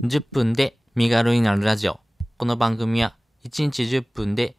10分で身軽になるラジオ。この番組は1日10分で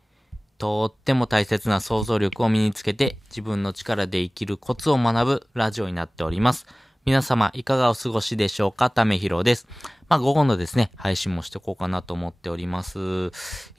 とっても大切な想像力を身につけて自分の力で生きるコツを学ぶラジオになっております。皆様いかがお過ごしでしょうか？ためひろです。まあ、午後のですね、配信もしていこうかなと思っております。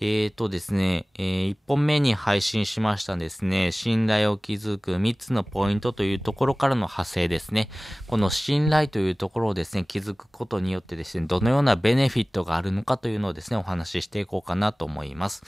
えーとですね、えー、1本目に配信しましたですね、信頼を築く3つのポイントというところからの派生ですね。この信頼というところをですね、築くことによってですね、どのようなベネフィットがあるのかというのをですね、お話ししていこうかなと思います。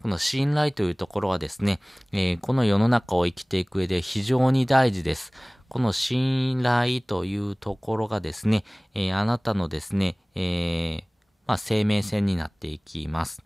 この信頼というところはですね、えー、この世の中を生きていく上で非常に大事です。この信頼というところがですね、えー、あなたのですね、えー、まあ、生命線になっていきます。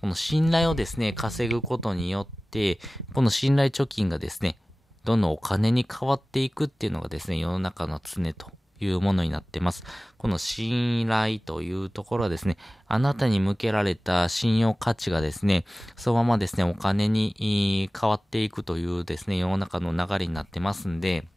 この信頼をですね、稼ぐことによって、この信頼貯金がですね、どんどんお金に変わっていくっていうのがですね、世の中の常というものになってます。この信頼というところはですね、あなたに向けられた信用価値がですね、そのままですね、お金に変わっていくというですね、世の中の流れになってますんで、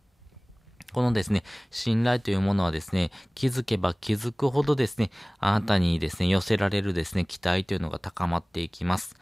このですね、信頼というものはですね、気づけば気づくほどですね、あなたにですね、寄せられるですね、期待というのが高まっていきます。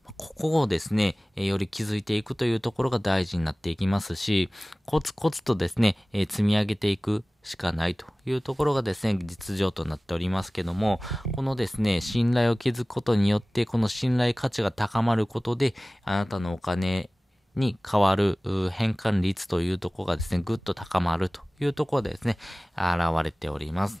ここをですね、より気づいていくというところが大事になっていきますし、コツコツとですね、積み上げていくしかないというところがですね、実情となっておりますけども、このですね、信頼を築くことによって、この信頼価値が高まることで、あなたのお金に変わる変換率というところがですね、ぐっと高まるというところでですね、現れております。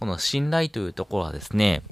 この信頼というところはですね、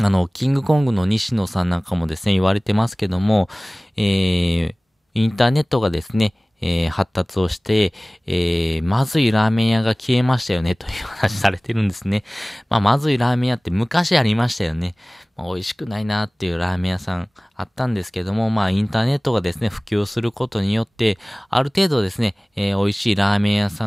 あの、キングコングの西野さんなんかもですね、言われてますけども、えー、インターネットがですね、えー、発達をして、えー、まずいラーメン屋が消えましたよね、という話されてるんですね。まあ、まずいラーメン屋って昔ありましたよね。まあ、美味しくないなっていうラーメン屋さんあったんですけども、まあ、インターネットがですね、普及することによって、ある程度ですね、えー、美味しいラーメン屋さ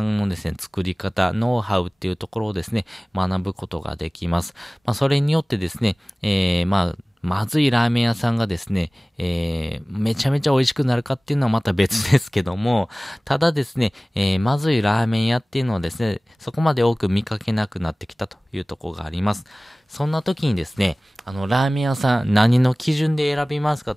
んのですね、作り方、ノウハウっていうところをですね、学ぶことができます。まあ、それによってですね、えー、まあ、まずいラーメン屋さんがですね、えー、めちゃめちゃ美味しくなるかっていうのはまた別ですけども、ただですね、えー、まずいラーメン屋っていうのはですね、そこまで多く見かけなくなってきたというとこがあります。そんな時にですね、あの、ラーメン屋さん何の基準で選びますか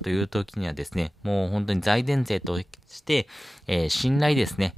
という時にはですね、もう本当に財前提として、えー、信頼ですね。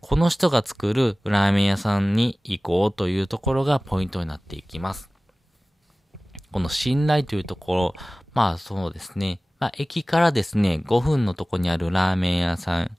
この人が作るラーメン屋さんに行こうというところがポイントになっていきます。この信頼というところ、まあそうですね。まあ駅からですね、5分のとこにあるラーメン屋さん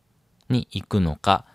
に行くのか、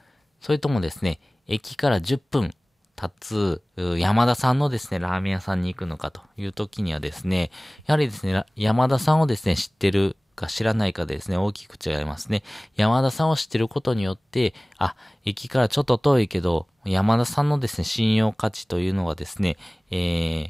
それともですね、駅から10分経つ山田さんのですね、ラーメン屋さんに行くのかという時にはですね、やはりですね、山田さんをですね、知ってるか知らないかでですね、大きく違いますね。山田さんを知ってることによって、あ、駅からちょっと遠いけど、山田さんのですね、信用価値というのはですね、えー、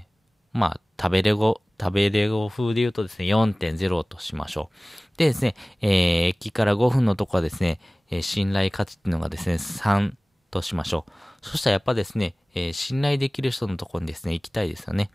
まあ、食べれご、食べれご風で言うとですね、4.0としましょう。でですね、えー、駅から5分のとこはですね、えー、信頼価値っていうのがですね、3としましょう。そしたらやっぱですね、えー、信頼できる人のところにですね、行きたいですよね。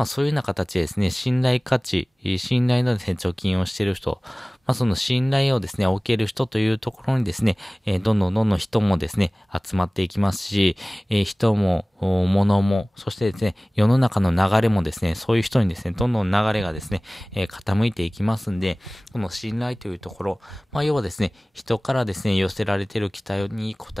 まあそういうような形でですね、信頼価値、信頼のですね、貯金をしている人、まあその信頼をですね、置ける人というところにですね、えー、どんどんどんどん人もですね、集まっていきますし、えー、人も、物も、そしてですね、世の中の流れもですね、そういう人にですね、どんどん流れがですね、えー、傾いていきますんで、この信頼というところ、まあ要はですね、人からですね、寄せられてる期待に応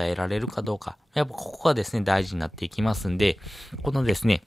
えられるかどうか、やっぱここがですね、大事になっていきますんで、このですね、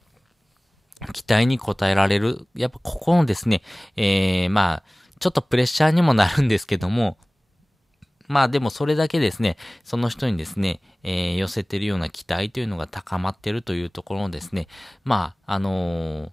期待に応えられる。やっぱここのですね、えー、まあ、ちょっとプレッシャーにもなるんですけども、まあでもそれだけですね、その人にですね、えー、寄せてるような期待というのが高まってるというところのですね、まあ、あのー、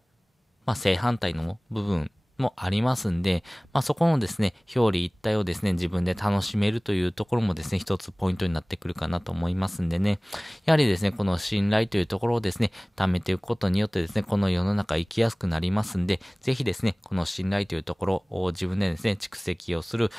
まあ正反対の部分もありますんで、まあ、そこのですね、表裏一体をですね、自分で楽しめるというところもですね、一つポイントになってくるかなと思いますんでね、やはりですね、この信頼というところをですね、貯めていくことによってですね、この世の中生きやすくなりますんで、ぜひですね、この信頼というところを自分でですね、蓄積をする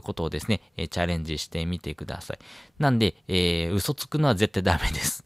ことをですね、チャレンジしてみてください。なんで、えー、嘘つくのは絶対ダメです。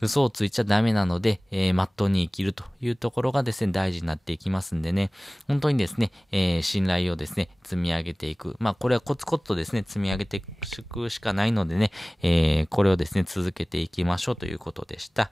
嘘をついちゃダメなので、えー、まっとうに生きるというところがですね、大事になっていきますんでね、本当にですね、えー、信頼をですね、積み上げていく。まあ、これはコツコツとですね、積み上げていくしかないのでね、えー、これをですね、続けていきましょうということでした。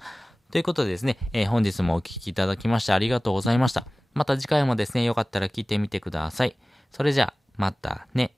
ということでですね、えー本日もお聞きいただきましてありがとうございました。また次回もですね、よかったら聞いてみてください。それじゃあ、またね。